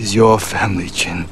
is your family, Jin.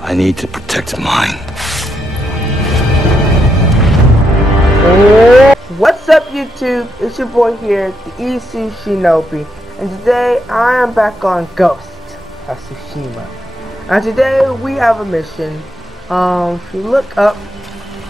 I need to protect mine. What's up YouTube? It's your boy here, the EC Shinobi, and today I am back on Ghost of Tsushima. And today we have a mission. Um, if you look up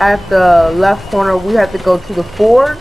at the left corner, we have to go to the forge,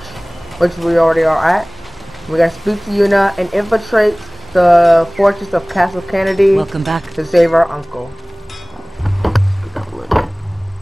which we already are at. We gotta speak to Yuna and infiltrate the fortress of Castle Kaneda Welcome back. to save our uncle.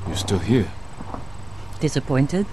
You're still here. Disappointed?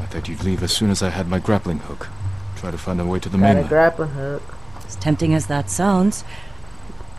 I thought you'd leave as soon as I had my grappling hook. Try to find a way to the Got a mainland. grappling hook. As tempting as that sounds,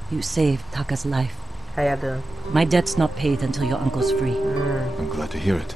you saved Taka's life. How y'all doing? My debt's not paid until your uncle's free. Mm. I'm glad to hear it.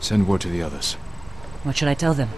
Send word to the others. What should I tell them?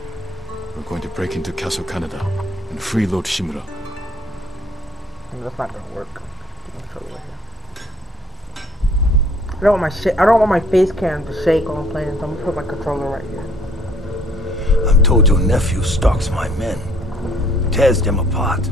We're going to break into Castle Kaneda and free Lord Shimura. That's not gonna work. Controller right here. I don't want my shit. I don't want my face cam to shake while I'm playing. So I'm gonna put my controller right here. I'm told your nephew stalks my men, tears them apart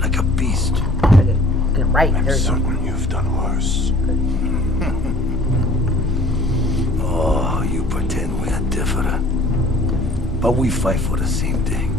like a beast. Get, get right. there we go. certain you've done worse. oh, you pretend we're different. But we fight for the same thing.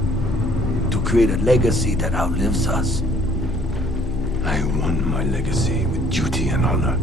To create a legacy that outlives us. I won my legacy with duty and honor.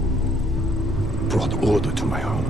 Brought order to my home.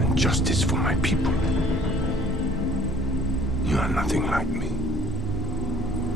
And justice for my people. You are nothing like me.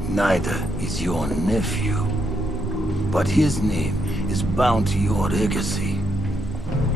Neither is your nephew. But his name is bound to your legacy.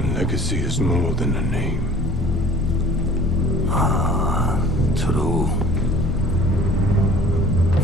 A legacy is more than a name. Ah, true.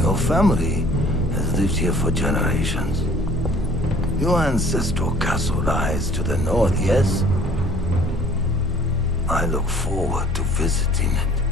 Your family lived here for generations. Your ancestral castle lies to the north, yes? I look forward to visiting it.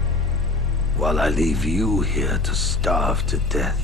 While I leave you here to starve to death,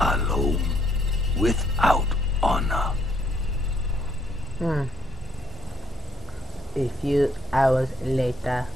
alone, without honor. Hmm. A few hours later.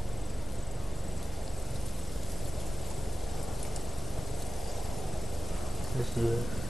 Let's do it.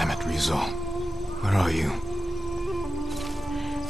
Damn it, Ryuzo. Where are you?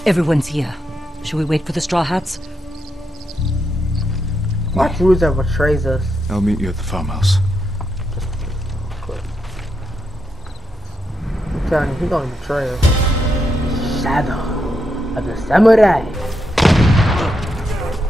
Everyone's here. Should we wait for the Straw Hats? Watch Ruza betrays us. I'll meet you at the farmhouse. I'm telling you, he's gonna betray us. Shadow of the Samurai.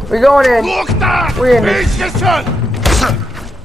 We're going in. We're in this.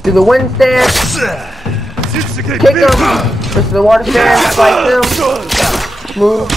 Do the wind stance. Kick him. Push the water stand. Fight him. Move.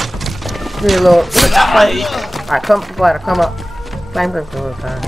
Give me a little. Fight. Alright, come, glider, come up. Climb up a little time.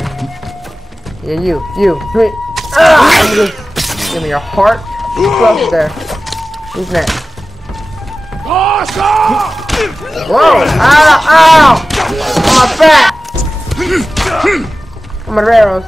Yeah, you, you. Give me. Ah! Give. Give me your heart. Who's close there? Who's next? Whoa! Ow! Ow! My back! On my arrows.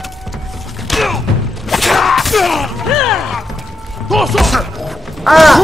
Ah!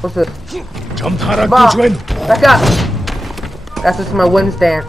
What's this? Bob, back up! That's just my wind stance.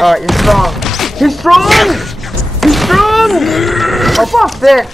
Alright, you're strong. He's strong! He's strong! Oh, fuck this!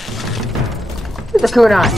He's a kunai.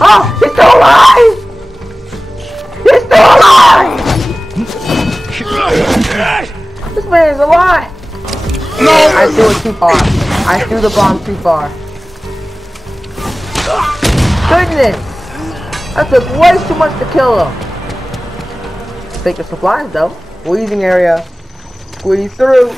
Oh, he's still alive! He's still alive! Man is alive! No! I threw it too far. I threw the bomb too far. Goodness! That took way too much to kill him. Take the supplies though. Squeezing area. Squeeze through.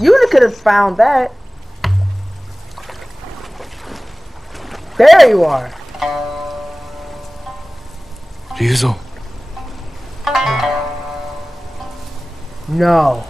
You could have found that. There you are. Ryuzo. No.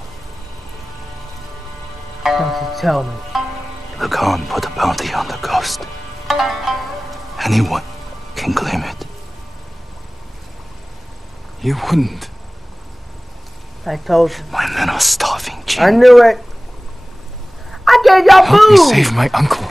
Don't you tell me. The Khan put a bounty on the ghost. Anyone can claim it. You wouldn't. I told you. My men are starving, Jin. I knew it. I gave y'all Help me save my uncle.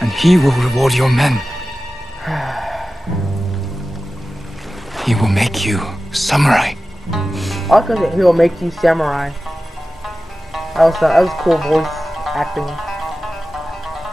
And he will reward your men. He will make you samurai. All because he'll make you samurai. That was that was cool voice acting.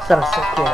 Sounded so cool.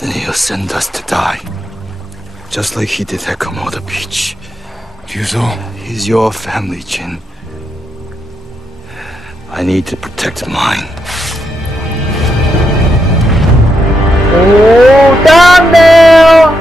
Then he'll send us to die. Just like he did at Komoda Beach. Ryuzo, He's your family, Jin. I need to protect mine. Oh, thumbnail!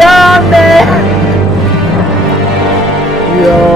Thumbnail! Yo.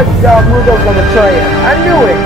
I told y'all y'all Muzo was gonna betray him. I knew it.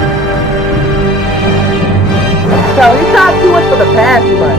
So he's not too much for the past too much.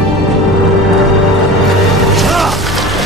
Ah!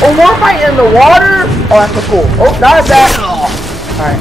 Oh, we're fighting in the water? Oh, that's so cool. Oh, not that. Alright.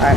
Alright.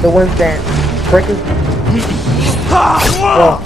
The wind stand. Break his ah! Whoa.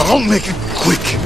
Oh. I'll make it quick.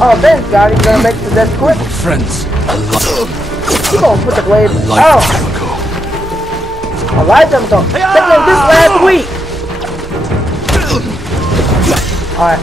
Oh, thanks, God. He's gonna make this quick. Friends, a long, He's gonna put the blade. a Oh, lifetime ago. Elijah was on. Second this ah! last week. Alright.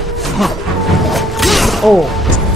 Oh.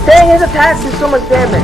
Dang, his attacks do so much damage.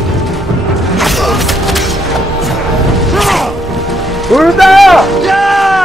Ruzo!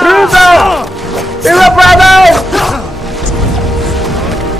Ruzo! We were brothers!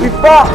We fought.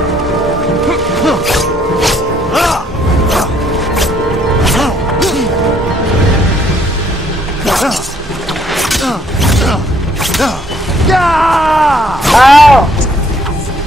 Ow!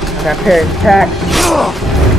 I gotta parry attack.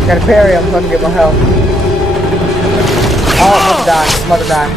Gotta parry him so I can get my health. Oh, mother died. Mother died.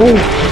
Ooh.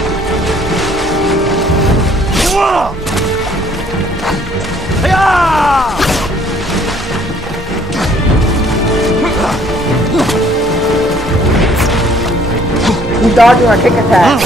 He's dodging my kick attack.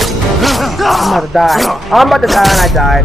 I'm about to die. I'm about to die and I died.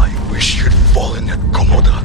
I wish you'd fallen at Komoda.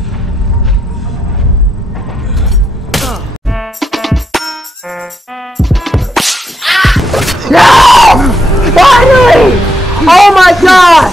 No! Finally! Oh my god!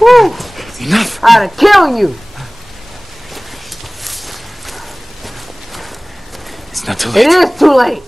Woo! enough! I had to kill you! It's not too late. It is too late!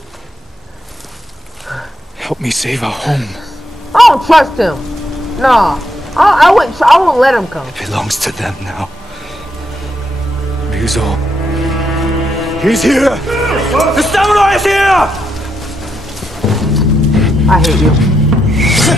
Help me save our home. I don't trust him. Nah. I, I wouldn't. I won't let him come. It belongs to them now. Ryuzo, He's here! The samurai is here! I hate you.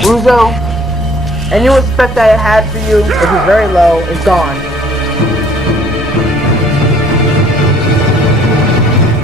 Ruzo, any respect I had for you, which is very low, is gone.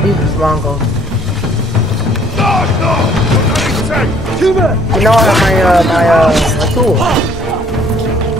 Jesus Mongols. You know I have my, uh, my, uh, my tools.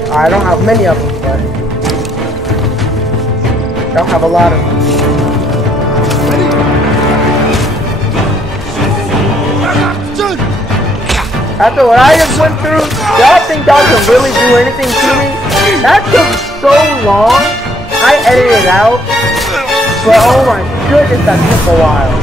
I don't have many of them, but... I don't have a lot of them. After what I just went through, y'all think y'all can really do anything to me? That took so long. I edited it out. But oh my goodness, that took a while.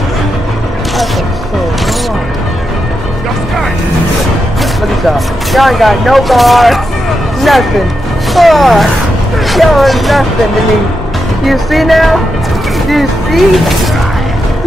That took so long. Look at y'all. Y'all ain't got no guard. Nothing. Oh, y'all are nothing to me. You see now? You see?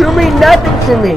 You mean nothing to me.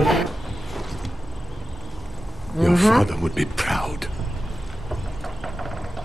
Your mm-hmm. father would be proud.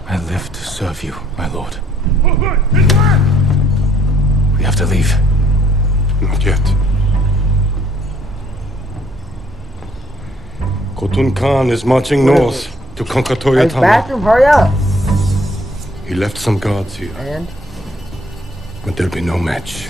I live to serve you, my lord. We have to leave. Not yet. Khotun Khan is marching north to conquer Hey, Toyotama. bathroom, hurry up. He left some guards here, And but there'll be no match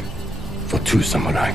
for two samurai.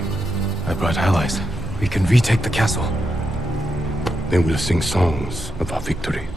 I brought allies. We can retake the castle. They will sing songs of our victory.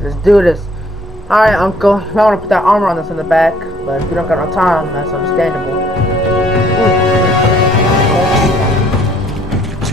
let's do this. Alright, Uncle. You might want to put that armor on us in the back, but if you don't got no time, that's understandable.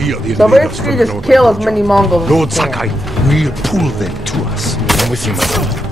So basically, just kill as many Mongols Lord as you can. Sakai will pull them to us. I'm with you, my lord.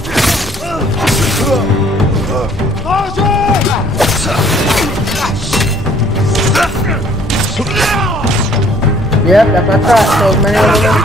Yep, that's I thought. So as many of them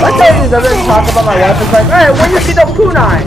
My thing is, doesn't talk about my weapons. Like, hey, when you see those kunai?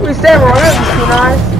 We samurai, kunai.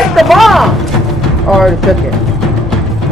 Take the bomb! Oh, I already took it.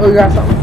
Oh, you got something.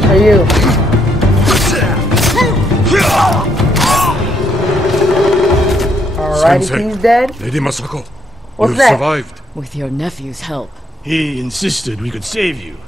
Hey, you. Alrighty, Sensei. he's dead. Lady Masako, What's you've survived. With your nephew's help. He insisted we could save you.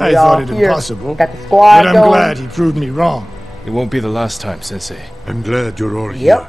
I We thought it here. impossible. Got the squad But I'm going. glad he proved me wrong. It won't be the last time, Sensei. I'm glad you're all Yep. here.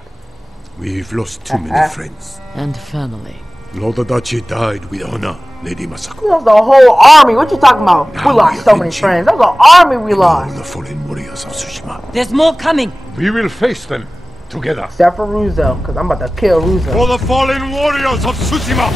We've lost too Uh-uh. many uh-huh. friends. And family. Lord Adachi died with honor, Lady Masako. We lost the whole army. What you talking about? Now We we lost are so many friends. That was an army we lost. All lost. the fallen warriors of Tsushima. There's more coming. We will face them together. Except for Ruzo, because I'm about to kill Ruzo. For the fallen warriors of Tsushima!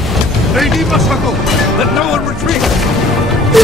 Lady Masako, let no one retreat! To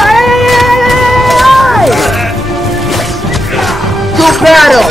battle!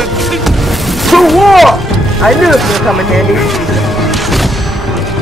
To war! I knew this was come in handy.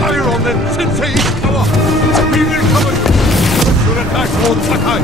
Fire on them, Sensei Ishikawa! We will cover you! Should attack Lord Sakai!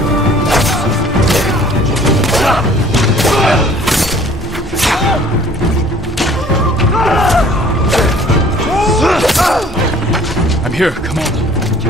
I'm here, come on.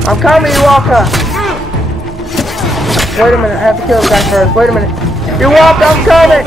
I'm coming, Walker! Wait a minute, I have to kill the guy first. Wait a minute. You walk, I'm coming!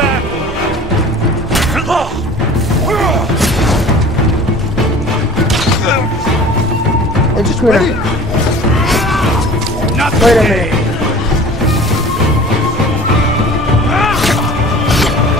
It's just Wait a minute.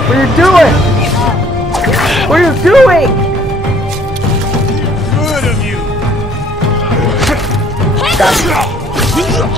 What are you doing? What are you doing? Good of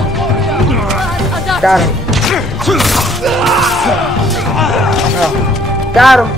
you. Got him. Oh, got him.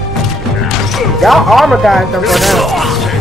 Y'all armor guys don't go down.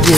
You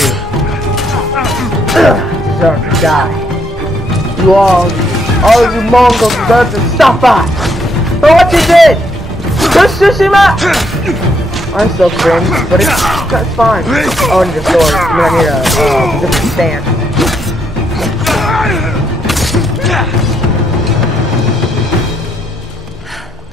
deserve to die. You all, all of you Mongols deserve to suffer for what you did. To Tsushima. I'm so cringe, but it's that's fine. Oh, I need a sword. I mean, I need a uh, different stance.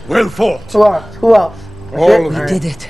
Well fought! Who else? Who else? That's All it? of you Alright. Did it.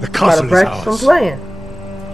The Gotta castle is practice from playing.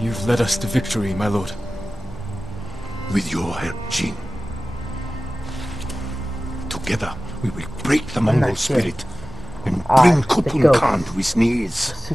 You've led us to victory, my lord. With your help, Jin. Together, we will break the Mongol spirit and Ah, bring the Khotun. Khan to his knees.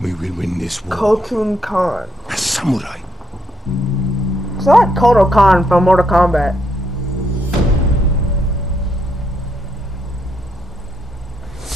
We will win this war Khotun Khan. as samurai. It's not Kotal Kahn from Mortal Kombat.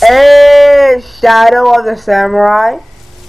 Hey, Shadow of the Samurai,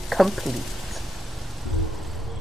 complete.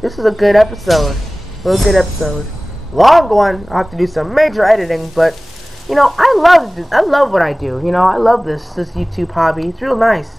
This is a good episode. Real good episode. Long one. I have to do some major editing, but you know, I love I love what I do. You know, I love this this YouTube hobby. It's real nice.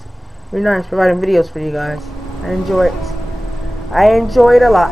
Real nice providing videos for you guys. I enjoy it. I enjoy it a lot.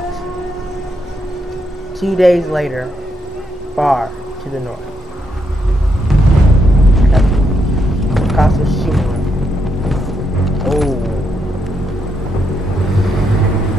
Two days later, far to the north. Oh.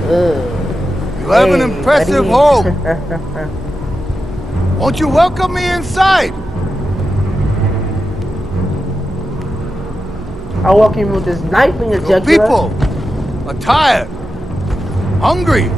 Ugh. You have an impressive home. Won't you welcome me inside? I'll welcome you with this knife in your Your jugular. people are tired, hungry,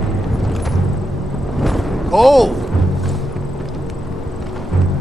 cold.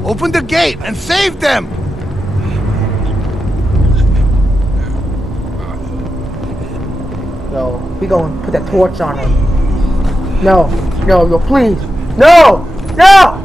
Open the gate and save them. Yo, we gonna put that torch on him. No, no, yo, please. No! No!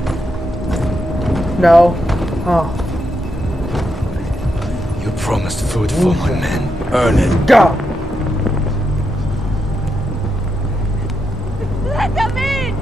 No. Oh, You promised food for my men. Earn it. go! Let them in!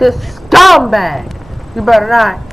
This scumbag! You better not.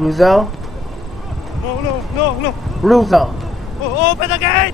Ruzo? No, no, no, no. Russo. Open the gate!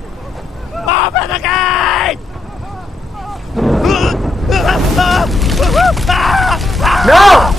Open the gate! No!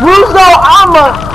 Russo, I'm a...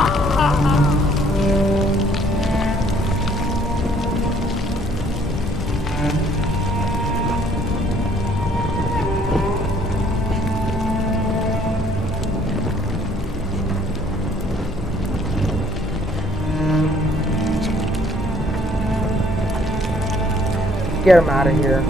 Get him out of here.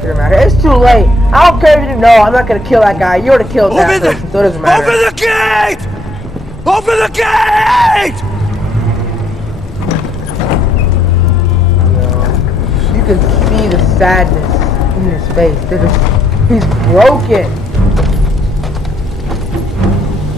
Get him out of here. It's too late. I don't care if you know. I'm not gonna kill that guy. You already killed that Open the- person, so it doesn't matter. Open the gate! Open the gate! You can see the sadness in his face. Just- he's broken.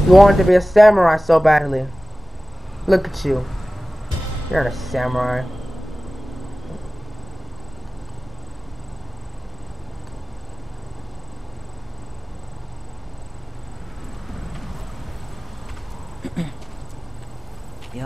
You wanted to be a samurai so badly. Look at you. You're not a samurai.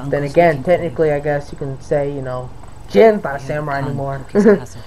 Then uncle's again, looking for you. technically, I guess you can say, you know, Jin's not a samurai anymore. took his castle.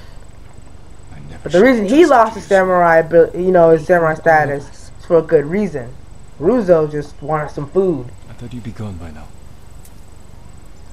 I never But the reason he lost his samurai, abil- you know, his samurai status is for a good reason. Ruzo just wanted some food. I thought you'd be gone by now.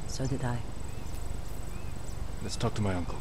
So did I. Let's talk to my uncle.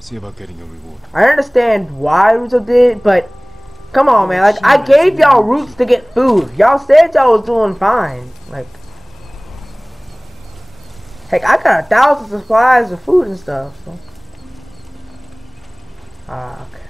See about getting your reward. I understand why Ruzo did, but come on, oh, man. Like I gave y'all roots to get food. Y'all said y'all was doing fine. Like, heck, I got a thousand supplies of food and stuff. So. Ah, okay.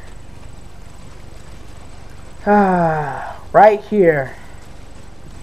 Ah, right here.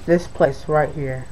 This place right here.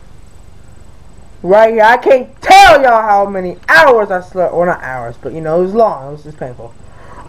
Right here. I can't tell y'all how many hours I slept. Well, not hours, but you know, it was long. It was just painful.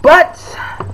But,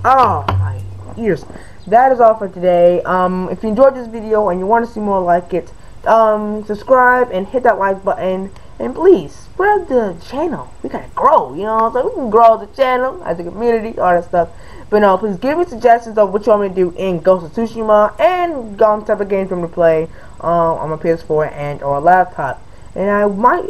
oh my ears. That is all for today. Um, if you enjoyed this video and you want to see more like it, um, subscribe and hit that like button. And please, spread the channel. We gotta grow, you know saying? We can grow the channel, as a community, all that stuff. But no, please give me suggestions of what you want me to do in Ghost of Tsushima and on type of games for me to play um, on my PS4 and or laptop. And I might,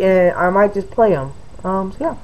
and I might just play them. Um, so yeah.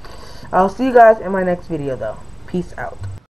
I'll see you guys in my next video though. Peace out.